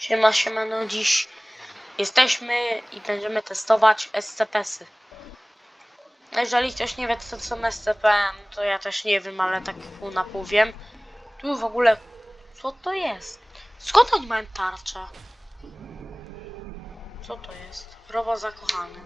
Siema, siema, no dziś jesteśmy i będziemy testować SCP-sy. No Jeżeli ktoś nie wie co to są SCP, to ja też nie wiem, ale tak pół na pół wiem. Tu w ogóle, co to jest? Skąd oni mają tarczę? Co to jest? Robo zakochany.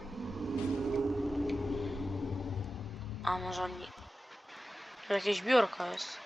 A może oni... Tu jakieś biurko jest.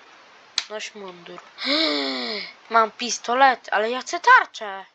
Noś mundur. Mam pistolet, ale ja chcę tarczę.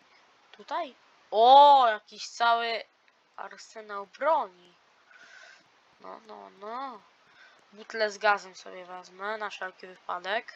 Tutaj? O, jakiś cały arsenał broni. No, no, no. Butle z gazem sobie wezmę na wszelki wypadek.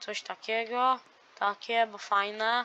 Coś takiego. Takie, bo fajne.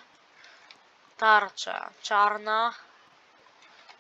Tarcza czarna.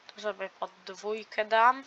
To sobie pod dwójkę dam.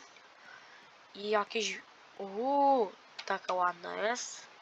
I jakieś... Uuu, taka ładna jest.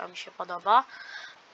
Taka mi się podoba.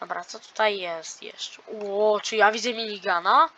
Dobra, co tutaj jest jeszcze? Ło, czy ja widzę minigana?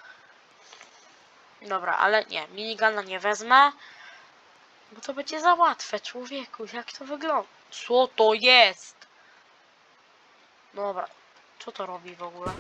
Dobra, ale nie, minigana nie wezmę. Bo to będzie za łatwe, człowieku. Jak to wygląda? Co to jest? Dobra, co to robi w ogóle?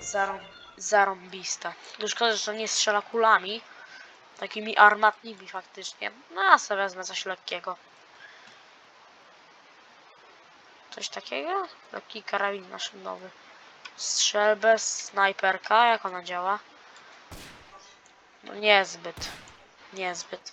Zarą... Zarąbista. To szkoda, że to nie strzela kulami. Takimi armatnimi faktycznie. No, ja sobie wezmę coś lekkiego. Coś takiego? Taki karabin maszynowy. Strzelbę, snajperka, jak ona działa? No niezbyt. Niezbyt.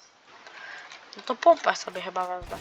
No to pompę sobie chyba wezmę.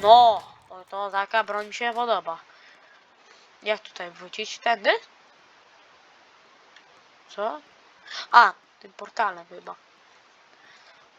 No! To, to taka broń mi się podoba. Jak tutaj wrócić? Tędy? Co? A, tym portalem chyba.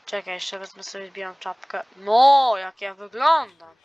Czekaj, jeszcze wezmę sobie zbieram czapkę. No, jak ja wyglądam.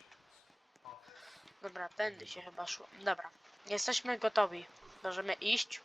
Dobra, tędy się chyba szło. Dobra, jesteśmy gotowi. Możemy iść.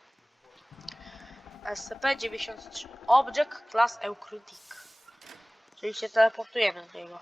SCP-93. Object Class Euclidic. Czyli się teleportujemy do niego.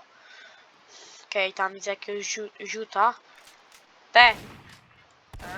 Okej, tam widzę jakiegoś ziu ziuta. Te!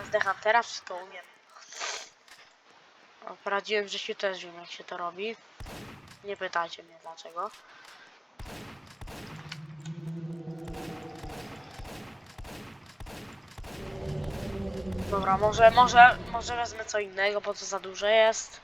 Zdecham teraz, wszystko umiem. Poradziłem, że się też wiem jak się to robi. Nie pytajcie mnie dlaczego. Dobra, może, może, może wezmę co innego, bo to za duże jest.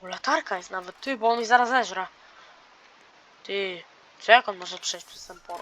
U, latarka jest nawet, ty, bo on mi zaraz zeżre. Ty, co jak on może przejść przez ten por?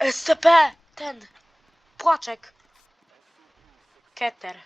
SCP! Ten! Płaczek! Keter.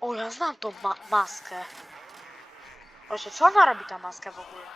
O, ja znam tą ma maskę. Właśnie, co ona robi ta maska w ogóle?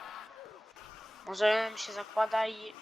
Może ją się zakłada i...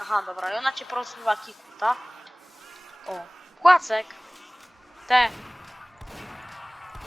Aha, dobra, i ona cię porozumiewa kikuta. O, płacek! Te.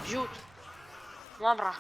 Ziut. Dobra.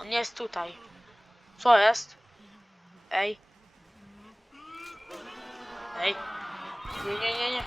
On jest tutaj. Co jest? Ej. Ej. Nie, nie, nie, nie.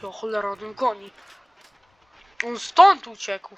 To cholera, on goni. On stąd uciekł.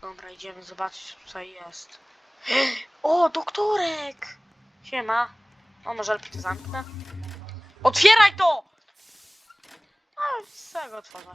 Dobra, idziemy zobaczyć, co tutaj jest. O, doktorek! Siema. O, może lepiej to zamknę? Otwieraj to! Tego otworzę.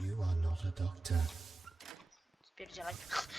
Spierdzielaj.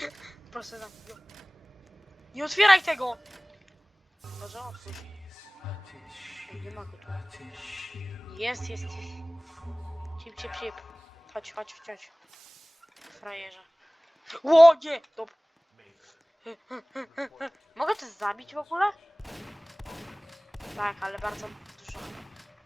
Proszę zamknij go. Nie otwieraj tego! Może otwórz. Nie ma go tu. Jest, jest, jest. Cip, cip, cip. Chodź, chodź, chodź. Frajerze. Ło, nie! Dobra. Mogę to zabić w ogóle? Tak, ale bardzo dużo.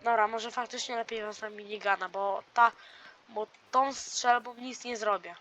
Dobra, może faktycznie lepiej wezmę minigana, bo ta... Bo tą strzelbą nic nie zrobię.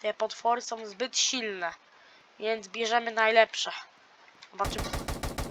Te potwory są zbyt silne. Więc bierzemy najlepsze. Zobaczymy.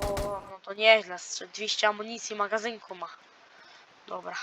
O, no to nieźle. strzel- 200 amunicji magazynku ma. Dobra.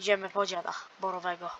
Idziemy po dziada borowego.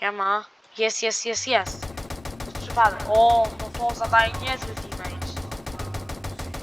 Siema. Jest, jest, jest, jest. Przypadek. O, no to zadaje niezły damage.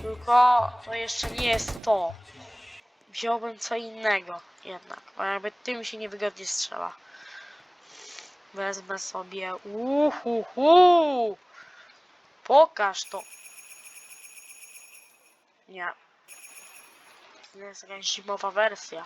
Tylko to jeszcze nie jest to. Wziąłbym co innego jednak, bo jakby tym się niewygodnie strzela. Wezmę sobie. Uhuhu! Pokaż to. Nie. To jest jakaś zimowa wersja.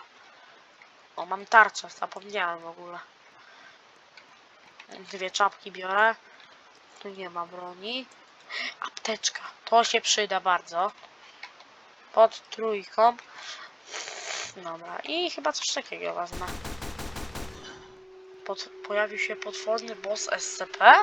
O, mam tarczę, zapomniałem w ogóle. Dwie czapki biorę. Tu nie ma broni. To się przyda bardzo. Pod trójką. Dobra, i chyba coś takiego wezmę. Pod, pojawił się potworny boss SCP.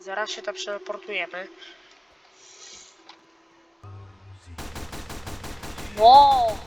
Zaraz się tam przeportujemy. Wow!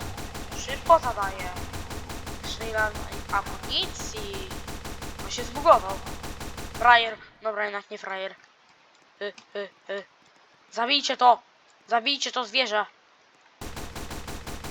Szybko zadaje. Szlilan amunicji. On się zbugował. Frajer. Dobra, jednak nie frajer. Zabijcie to! Zabijcie to zwierzę!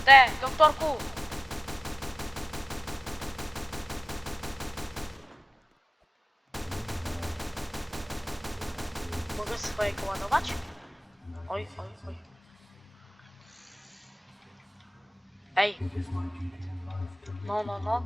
Te, doktorku! Mogę swojego ładować? Oj, oj, oj. Ej. No, no, no.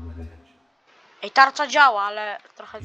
Ej, tarcza działa, ale trochę,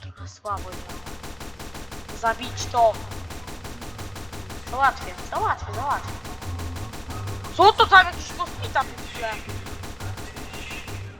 trochę słabo działa. Zabić to. Załatwię, załatwię, załatwię. Co to tam jakiś kosmita pisze?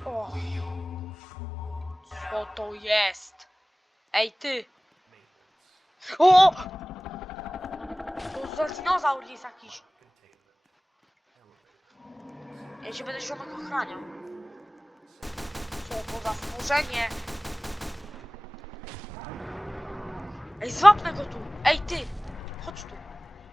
O. Co to jest? Ej, ty. O! To za dinozaur jest jakiś. Ja się będę ziomek ochraniał. Co to za stworzenie? Ej, złapmy go tu! Ej, ty! Chodź tu!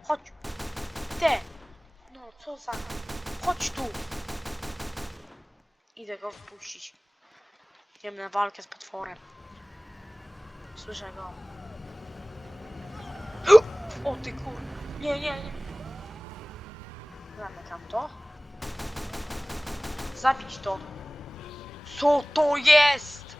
Chodź! Ty! No, co za... Chodź tu! Idę go wpuścić. Idziemy na walkę z potworem. Słyszę go. O ty kur... Nie, nie, nie. Zamykam to. Zabić to. Co to jest?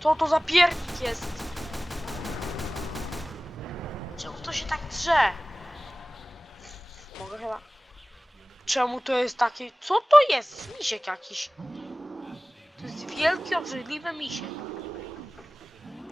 Co to za piernik jest? Czemu to się tak drze? Mogę chyba... Czemu to jest takie... Co to jest? Misiek jakiś. To jest wielki, obrzydliwy misiek.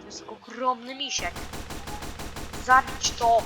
To jest ogromny misiek. Zabić to!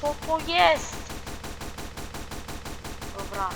Co to jest? Dobra.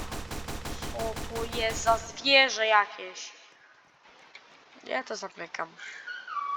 Co to jest za zwierzę jakieś? Ja to zamykam.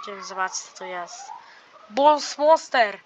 Idziemy zobaczyć co to jest. Boss Monster!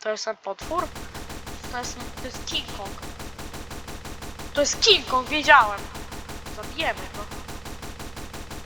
To jest ten potwór? To jest, to jest King Kong. To jest King Kong, wiedziałem. Zabijemy go.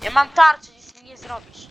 Ja mam tarczę, nic mi nie zrobisz.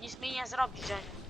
Nic mi nie zrobisz, Żeniu.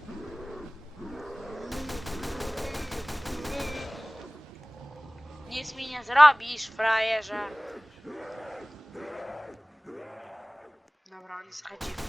Nic mi nie zrobisz, frajerze. Dobra, on jest dziwny.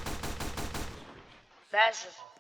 Leży.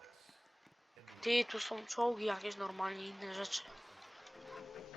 Ty, tu są czołgi, jakieś normalnie inne rzeczy.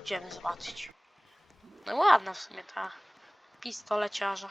Idziemy zobaczyć. No ładna w sumie ta pistoleciarza.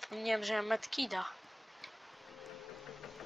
Zapomniałem, że ja medkida.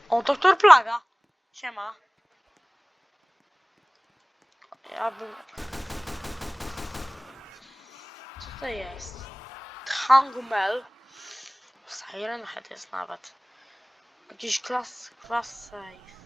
O, doktor Plaga. Siema. Ja bym... Co to jest? Hangmel. Siren Head jest nawet. Jakiś klas, klas save.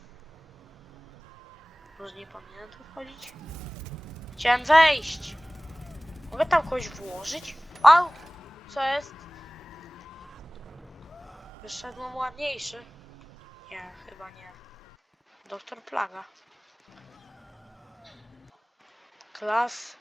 Może nie powinienem tu wchodzić? Chciałem wejść. Mogę tam kogoś włożyć? Au! Co jest? Wyszedłem ładniejszy. Nie, chyba nie. Doktor Plaga. Klas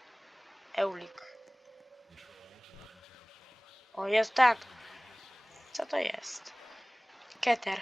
Eulik. O, jest ten. Co to jest? Keter.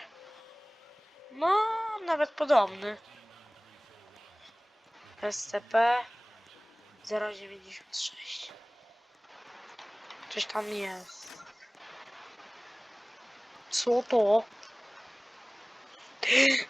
No, nawet podobny. SCP 096. Coś tam jest. Co to?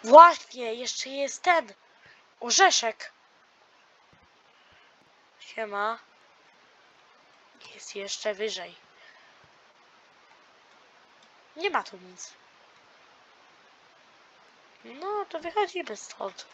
Właśnie, jeszcze jest ten. Orzeszek. Siema. Jest jeszcze wyżej. Nie ma tu nic. No, to wychodzimy stąd.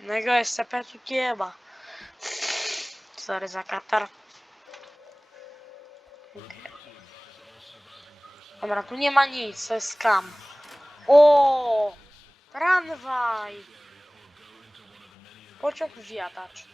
Jednego SCP tu nie ma. Sorry za katar. Okej. Dobra, tu nie ma nic, to jest skam. O! Tramwaj! Pociąg zjadacz.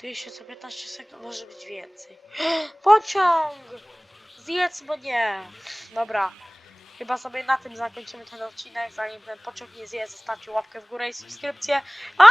Tu jeszcze co 15 sekund, może być więcej. Pociąg! Zjedz mnie! Dobra. Chyba sobie na tym zakończymy ten odcinek, zanim ten pociąg nie zje, zostawcie łapkę w górę i subskrypcję. A!